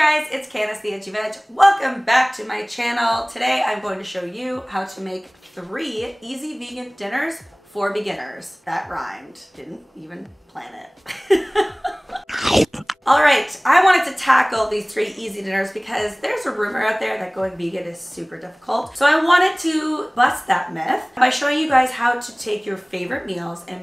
guys, it's Candice the Edgy Veg. Welcome back to my channel. Today I'm going to show you how to make three easy vegan dinners for beginners. That rhymed. Didn't even plan it. All right, I wanted to tackle these three easy dinners because there's a rumor out there that going vegan is super difficult. So I wanted to bust that myth by showing you guys how to take your favorite meals and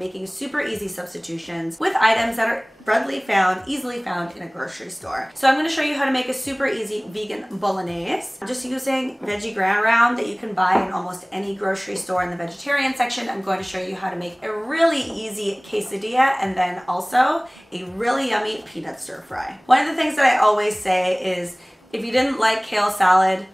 making super easy substitutions with items that are readily found, easily found in a grocery store. So I'm gonna show you how to make a super easy vegan bolognese. I'm just using veggie ground round that you can buy in almost any grocery store in the vegetarian section. I'm going to show you how to make a really easy quesadilla and then also a really yummy peanut stir fry. One of the things that I always say is if you didn't like kale salad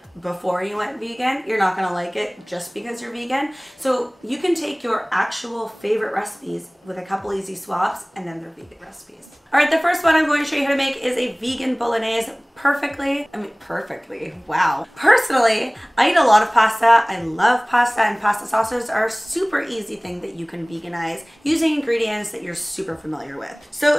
before you went vegan, you're not gonna like it just because you're vegan. So you can take your actual favorite recipes with a couple easy swaps and then they're vegan recipes. All right, the first one I'm going to show you how to make is a vegan bolognese perfectly. I mean, perfectly, wow. Personally, I eat a lot of pasta. I love pasta and pasta sauces are a super easy thing that you can veganize using ingredients that you're super familiar with. So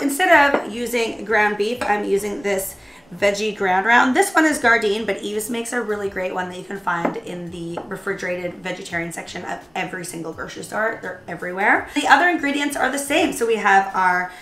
instead of using ground beef, I'm using this veggie ground round. This one is Gardein, but Yves makes a really great one that you can find in the refrigerated vegetarian section of every single grocery store. They're everywhere. The other ingredients are the same. So we have our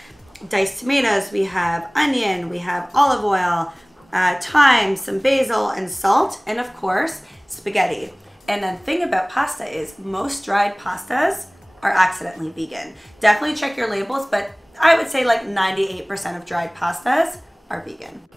diced tomatoes, we have onion, we have olive oil, uh, thyme, some basil, and salt, and of course, spaghetti. And the thing about pasta is most dried pastas are accidentally vegan. Definitely check your labels, but I would say like 98% of dried pastas are vegan.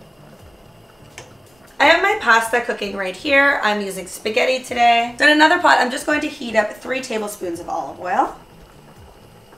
I have my pasta cooking right here. I'm using spaghetti today. So in another pot, I'm just going to heat up three tablespoons of olive oil.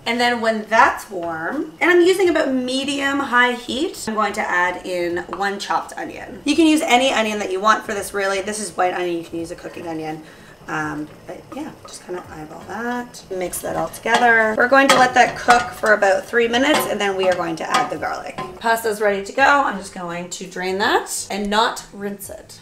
And then when that's warm, and I'm using about medium high heat, I'm going to add in one chopped onion. You can use any onion that you want for this really. This is white onion, you can use a cooking onion. Um, but yeah, just kind of eyeball that. Mix that all together. We're going to let that cook for about three minutes and then we are going to add the garlic. Pasta's ready to go. I'm just going to drain that and not rinse it.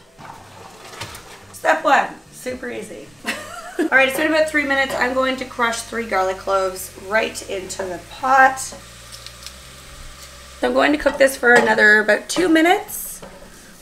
Step one, super easy. all right, it's been about three minutes. I'm going to crush three garlic cloves right into the pot. So I'm going to cook this for another about two minutes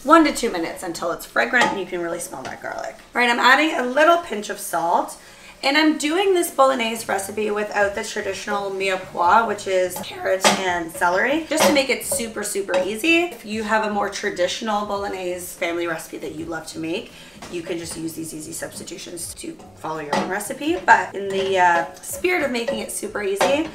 one to two minutes until it's fragrant and you can really smell that garlic. All right, I'm adding a little pinch of salt and I'm doing this bolognese recipe without the traditional mirepoix, which is carrots and celery, just to make it super, super easy. If you have a more traditional bolognese family recipe that you love to make, you can just use these easy substitutions to follow your own recipe. But in the uh, spirit of making it super easy,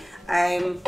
I'm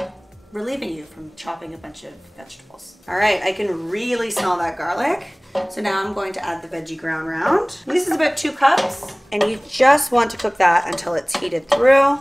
relieving you from chopping a bunch of vegetables. All right, I can really smell that garlic. So now I'm going to add the veggie ground round. This is about two cups, and you just want to cook that until it's heated through.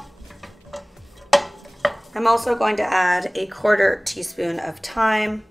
I'm also going to add a quarter teaspoon of thyme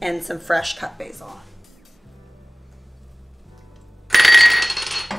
and some fresh cut basil.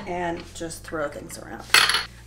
And just throw things around.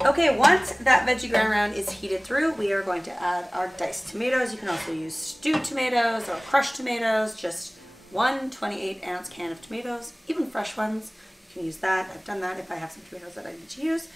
Okay, once that veggie ground round is heated through, we are going to add our diced tomatoes. You can also use stewed tomatoes or crushed tomatoes, just one 28 ounce can of tomatoes, even fresh ones. You can use that. I've done that if I have some tomatoes that I need to use.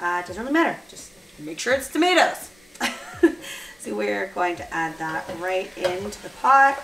Uh, it doesn't really matter. Just make sure it's tomatoes. so we're going to add that right into the pot.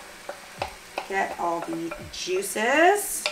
Get all the juices.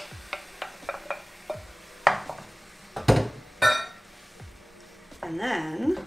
And then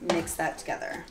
mix that together.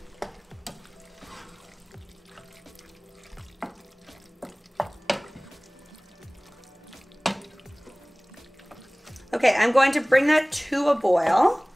Okay, I'm going to bring that to a boil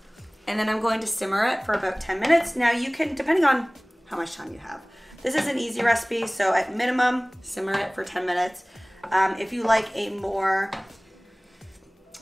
and then I'm going to simmer it for about 10 minutes. Now you can, depending on how much time you have. This is an easy recipe, so at minimum, simmer it for 10 minutes. Um, if you like a more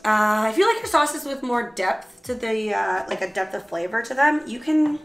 uh, I feel like your sauces with more depth to the, uh, like a depth of flavor to them, you can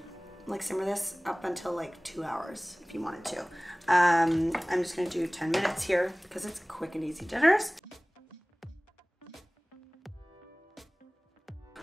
like simmer this up until like two hours if you wanted to. Um, I'm just gonna do 10 minutes here because it's quick and easy dinners.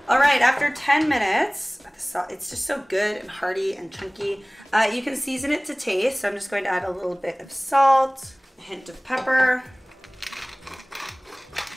All right, after 10 minutes, it's just so good and hearty and chunky. Uh, you can season it to taste. So I'm just going to add a little bit of salt, a hint of pepper,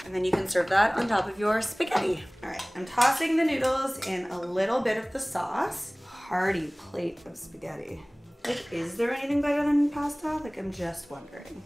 and then you can serve that on top of your spaghetti. All right, I'm tossing the noodles in a little bit of the sauce. Hearty plate of spaghetti. Like, is there anything better than pasta? Like, I'm just wondering.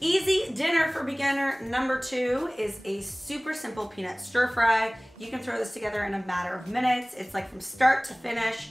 Easy dinner for beginner number two is a super simple peanut stir fry. You can throw this together in a matter of minutes. It's like from start to finish.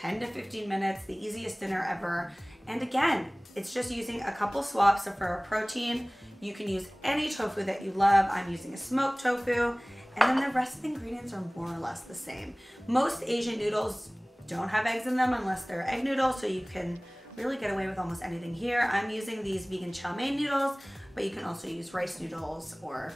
10 to 15 minutes, the easiest dinner ever. And again, it's just using a couple swaps. So for a protein, you can use any tofu that you love. I'm using a smoked tofu. And then the rest of the ingredients are more or less the same. Most Asian noodles don't have eggs in them unless they're egg noodles, so you can really get away with almost anything here. I'm using these vegan chow mein noodles, but you can also use rice noodles or,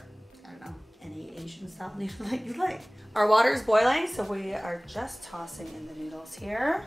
any Asian style noodle that you like. Our water is boiling, so we are just tossing in the noodles here.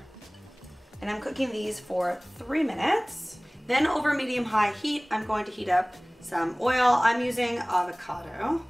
And I'm cooking these for three minutes. Then over medium-high heat, I'm going to heat up some oil. I'm using avocado.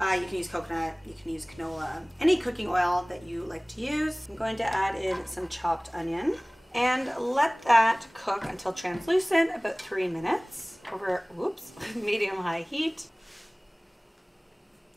Uh, you can use coconut, you can use canola, any cooking oil that you like to use. I'm going to add in some chopped onion and let that cook until translucent, about three minutes over, whoops, medium-high heat.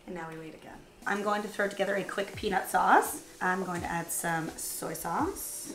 And now we wait again. I'm going to throw together a quick peanut sauce. I'm going to add some soy sauce,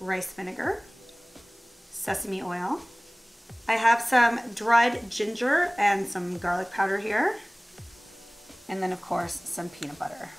rice vinegar, sesame oil. I have some dried ginger and some garlic powder here. And then of course, some peanut butter.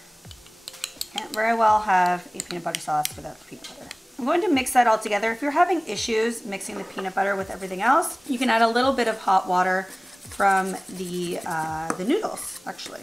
Can't very well have a peanut butter sauce without the peanut butter. I'm going to mix that all together. If you're having issues mixing the peanut butter with everything else, you can add a little bit of hot water from the, uh, the noodles, actually,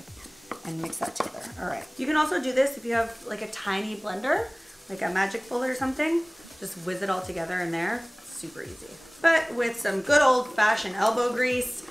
and mix that together. All right. You can also do this if you have like a tiny blender, like a magic bullet or something. Just whiz it all together in there. Super easy. But with some good old fashioned elbow grease,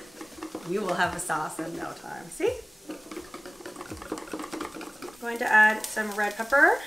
you will have a sauce in no time. See? Going to add some red pepper,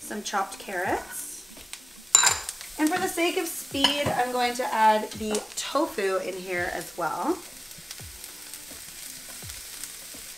some chopped carrots. And for the sake of speed, I'm going to add the tofu in here as well.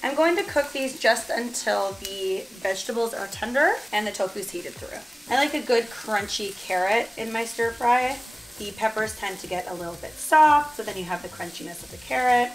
I'm going to cook these just until the vegetables are tender and the tofu is heated through. I like a good crunchy carrot in my stir fry. The peppers tend to get a little bit soft, so then you have the crunchiness of the carrot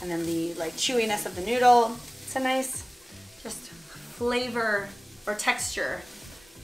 and then the like chewiness of the noodle. It's a nice just flavor or texture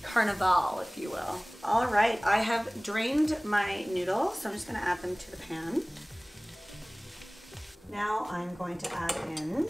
carnival, if you will. All right, I have drained my noodles, so I'm just gonna add them to the pan. Now I'm going to add in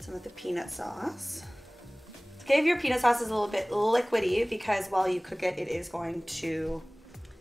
some of the peanut sauce. If your peanut sauce is a little bit liquidy because while you cook it, it is going to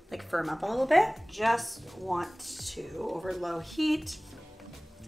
like firm up a little bit. Just want to, over low heat,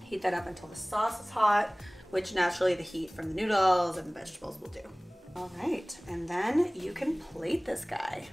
heat that up until the sauce is hot, which naturally the heat from the noodles and the vegetables will do. All right, and then you can plate this guy.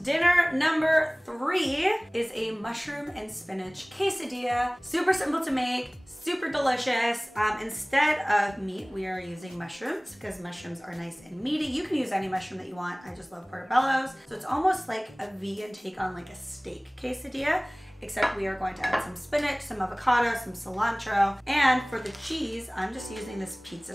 Dinner number three is a mushroom and spinach quesadilla. Super simple to make, super delicious. Um, instead of meat, we are using mushrooms because mushrooms are nice and meaty. You can use any mushroom that you want. I just love portobellos. So it's almost like a vegan take on like a steak quesadilla except we are going to add some spinach, some avocado, some cilantro. And for the cheese, I'm just using this pizza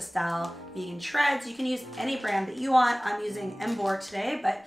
style vegan shreds. You can use any brand that you want. I'm using Embor today, but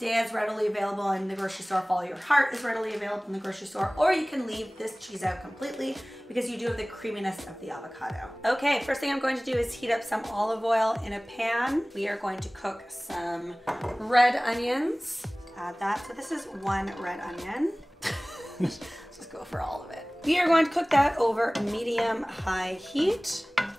Daiya's readily available in the grocery store. Follow Your Heart is readily available in the grocery store. Or you can leave this cheese out completely because you do have the creaminess of the avocado. Okay, first thing I'm going to do is heat up some olive oil in a pan. We are going to cook some red onions. Add that. So this is one red onion. Let's just go for all of it. We are going to cook that over medium-high heat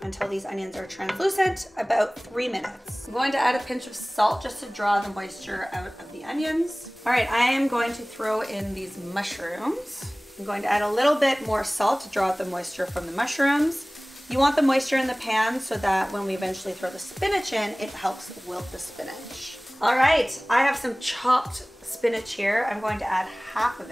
until these onions are translucent, about three minutes. I'm going to add a pinch of salt just to draw the moisture out of the onions. All right, I am going to throw in these mushrooms. I'm going to add a little bit more salt to draw out the moisture from the mushrooms. You want the moisture in the pan so that when we eventually throw the spinach in, it helps wilt the spinach. All right, I have some chopped spinach here. I'm going to add half of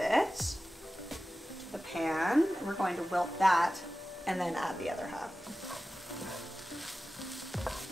it the pan. We're going to wilt that and then add the other half.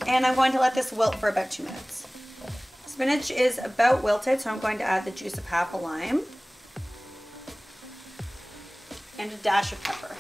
And I'm going to let this wilt for about two minutes. Spinach is about wilted, so I'm going to add the juice of half a lime and a dash of pepper.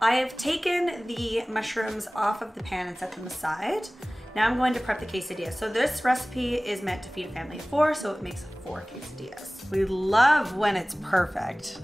I have taken the mushrooms off of the pan and set them aside. Now I'm going to prep the quesadilla. So this recipe is meant to feed a family of four, so it makes four quesadillas. We love when it's perfect.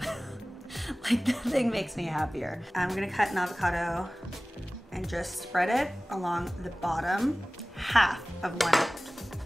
like nothing makes me happier. I'm gonna cut an avocado and just spread it along the bottom half of one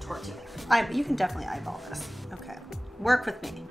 tortilla. I, you can definitely eyeball this. Okay, work with me.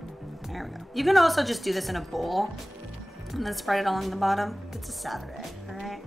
There we go. You can also just do this in a bowl and then spread it along the bottom. It's a Saturday, all right?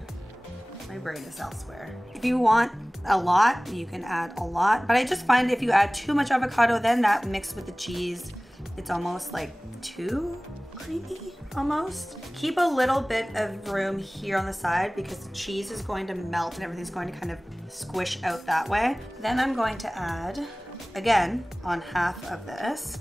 My brain is elsewhere. If you want a lot, you can add a lot, but I just find if you add too much avocado, then that mixed with the cheese, it's almost like too creamy almost. Keep a little bit of room here on the side because the cheese is going to melt and everything's going to kind of squish out that way. Then I'm going to add, again, on half of this,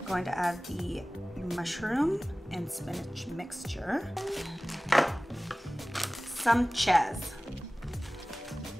I'm going to add the mushroom and spinach mixture. Some ches.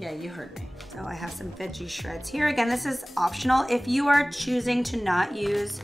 Yeah, you heard me. So I have some veggie shreds here. Again, this is optional. If you are choosing to not use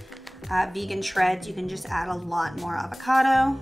uh, vegan shreds, you can just add a lot more avocado.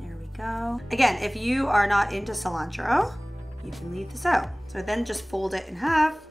There we go. Again, if you are not into cilantro, you can leave this out. So then just fold it in half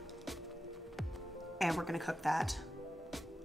and we're gonna cook that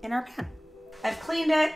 in our pan. I've cleaned it.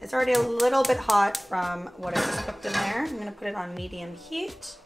It's already a little bit hot from what I just cooked in there. I'm gonna put it on medium heat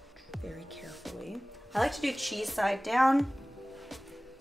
very carefully. I like to do cheese side down.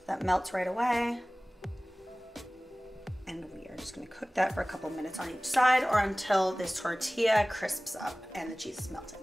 That melts right away. And we are just gonna cook that for a couple minutes on each side or until this tortilla crisps up and the cheese is melted.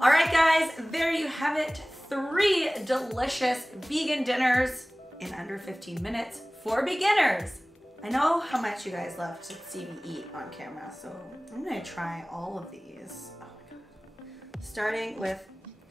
All right, guys, there you have it. Three delicious vegan dinners in under 15 minutes for beginners. I know how much you guys love to see me eat on camera, so I'm gonna try all of these. Oh my god. Starting with,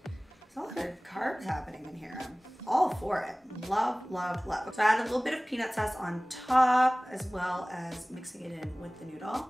there's a lot of carbs happening in here. I'm all for it. Love, love, love. So I add a little bit of peanut sauce on top, as well as mixing it in with the noodle.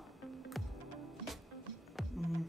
Mm.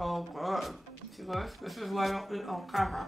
Oh good. See guys, this is why I don't eat on camera.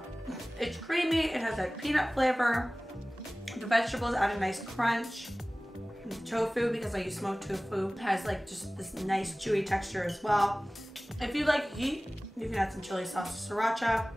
It's creamy, it has that peanut flavor. The vegetables add a nice crunch tofu because I use smoked tofu. It has like just this nice chewy texture as well. If you like heat, you can add some chili sauce sriracha.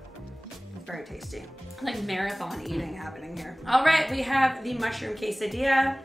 It's very tasty. Like marathon eating happening here. All right, we have the mushroom quesadilla.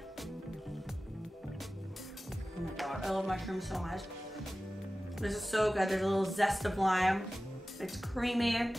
Oh my God, I love mushrooms so much. This is so good. There's a little zest of lime. It's creamy.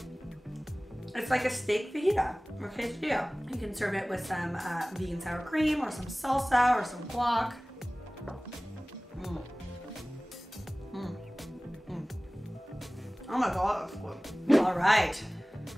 It's like a steak fajita or quesadilla. You can serve it with some uh, vegan sour cream or some salsa or some guac. Mm. Mm. Mm. Oh my god. All right,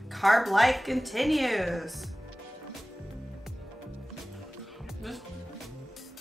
carb life continues. This,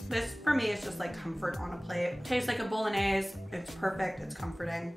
this for me is just like comfort on a plate. Tastes like a bolognese. It's perfect, it's comforting.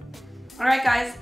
All right, guys,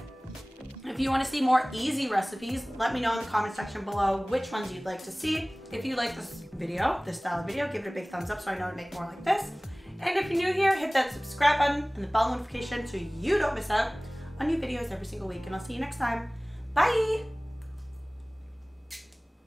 if you want to see more easy recipes, let me know in the comment section below which ones you'd like to see. If you like this video, this style of video, give it a big thumbs up so I know to make more like this. And if you're new here, hit that subscribe button and the bell notification so you don't miss out on new videos every single week. And I'll see you next time. Bye!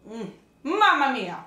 Mm. Mamma mia!